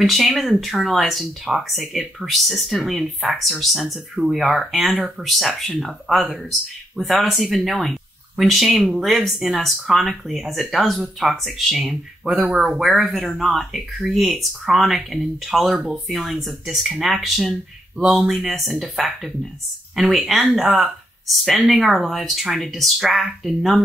When shame is internalized and toxic, it persistently infects our sense of who we are and our perception of others without us even knowing. When shame lives in us chronically, as it does with toxic shame, whether we're aware of it or not, it creates chronic and intolerable feelings of disconnection, loneliness, and defectiveness. And we end up spending our lives trying to distract and numb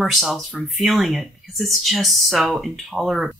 ourselves from feeling it because it's just so intolerable.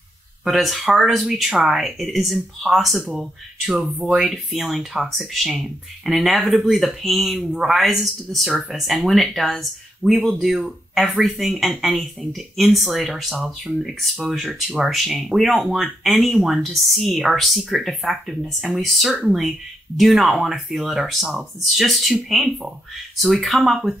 But as hard as we try, it is impossible to avoid feeling toxic shame. And inevitably, the pain rises to the surface. And when it does, we will do everything and anything to insulate ourselves from exposure to our shame. We don't want anyone to see our secret defectiveness, and we certainly do not want to feel it ourselves. It's just too painful. So we come up with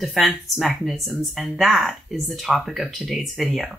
defense mechanisms, and that is the topic of today's video.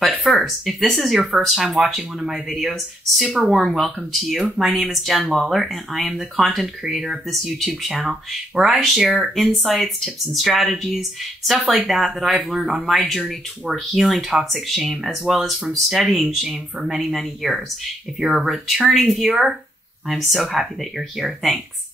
But first, if this is your first time watching one of my videos, super warm welcome to you. My name is Jenn Lawlor and I am the content creator of this YouTube channel where I share insights, tips and strategies, stuff like that that I've learned on my journey toward healing toxic shame as well as from studying shame for many, many years. If you're a returning viewer, I'm so happy that you're here. Thanks.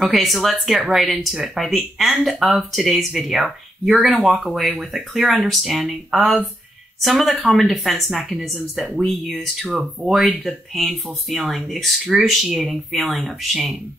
Okay, so let's get right into it. By the end of today's video, you're going to walk away with a clear understanding of some of the common defense mechanisms that we use to avoid the painful feeling, the excruciating feeling of shame.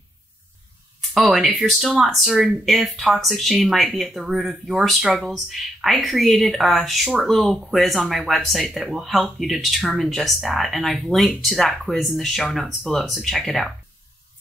Oh, and if you're still not certain if toxic shame might be at the root of your struggles, I created a short little quiz on my website that will help you to determine just that. And I've linked to that quiz in the show notes below, so check it out.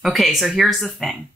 Okay, so here's the thing.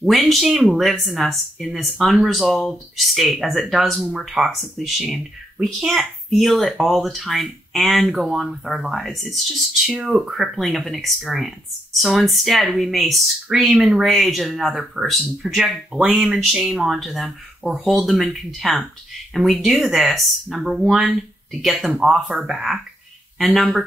When shame lives in us in this unresolved state, as it does when we're toxically shamed, we can't feel it all the time and go on with our lives. It's just too crippling of an experience. So instead, we may scream in rage at another person, project blame and shame onto them, or hold them in contempt. And we do this, number one, to get them off our back. And number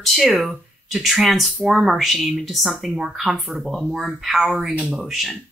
two, to transform our shame into something more comfortable, a more empowering emotion.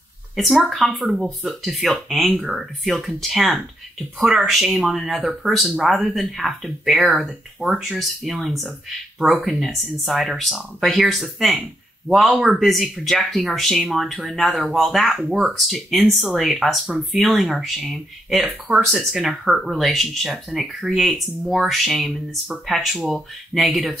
It's more comfortable to feel anger, to feel contempt, to put our shame on another person rather than have to bear the torturous feelings of brokenness inside ourselves. But here's the thing. While we're busy projecting our shame onto another, while that works to insulate us from feeling our shame, it, of course, it's going to hurt relationships and it creates more shame in this perpetual negative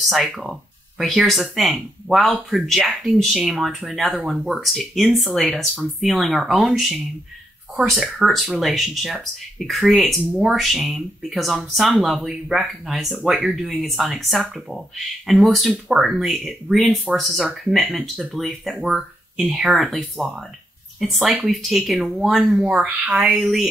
cycle. But here's the thing. While projecting shame onto another one works to insulate us from feeling our own shame, of course it hurts relationships. It creates more shame because on some level you recognize that what you're doing is unacceptable. And most importantly, it reinforces our commitment to the belief that we're inherently flawed. It's like we've taken one more highly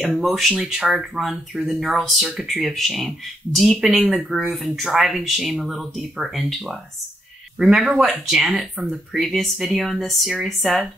emotionally charged run through the neural circuitry of shame, deepening the groove and driving shame a little deeper into us. Remember what Janet from the previous video in this series said?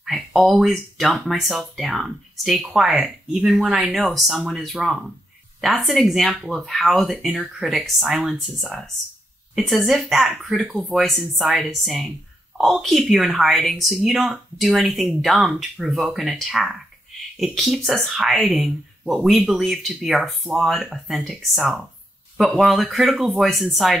I always dump myself down, stay quiet, even when I know someone is wrong. That's an example of how the inner critic silences us. It's as if that critical voice inside is saying, I'll keep you in hiding so you don't do anything dumb to provoke an attack. It keeps us hiding what we believe to be our flawed, authentic self. But while the critical voice inside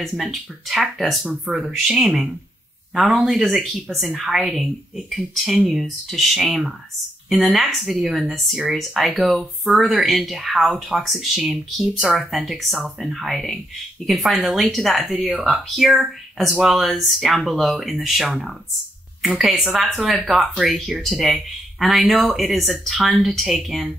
is meant to protect us from further shaming, not only does it keep us in hiding, it continues to shame us. In the next video in this series, I go further into how toxic shame keeps our authentic self in hiding. You can find the link to that video up here as well as down below in the show notes. Okay, so that's what I've got for you here today. And I know it is a ton to take in.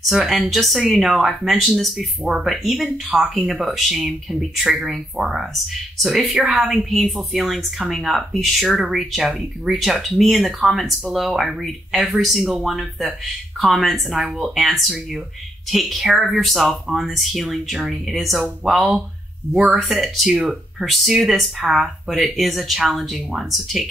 So, and just so you know, I've mentioned this before, but even talking about shame can be triggering for us. So if you're having painful feelings coming up, be sure to reach out. You can reach out to me in the comments below. I read every single one of the comments and I will answer you. Take care of yourself on this healing journey. It is a well worth it to pursue this path, but it is a challenging one. So take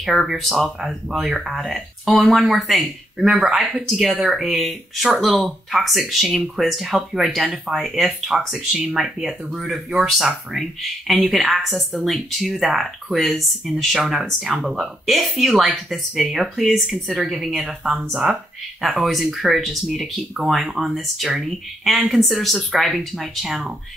care of yourself as, while you're at it. Oh, and one more thing. Remember, I put together a short little toxic shame quiz to help you identify if toxic shame might be at the root of your suffering. And you can access the link to that quiz in the show notes down below. If you liked this video, please consider giving it a thumbs up. That always encourages me to keep going on this journey and consider subscribing to my channel.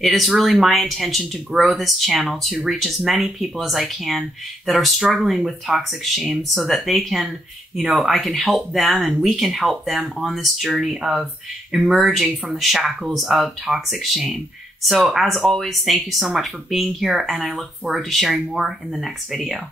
It is really my intention to grow this channel to reach as many people as I can that are struggling with toxic shame so that they can, you know, I can help them and we can help them on this journey of emerging from the shackles of toxic shame. So as always, thank you so much for being here and I look forward to sharing more in the next video.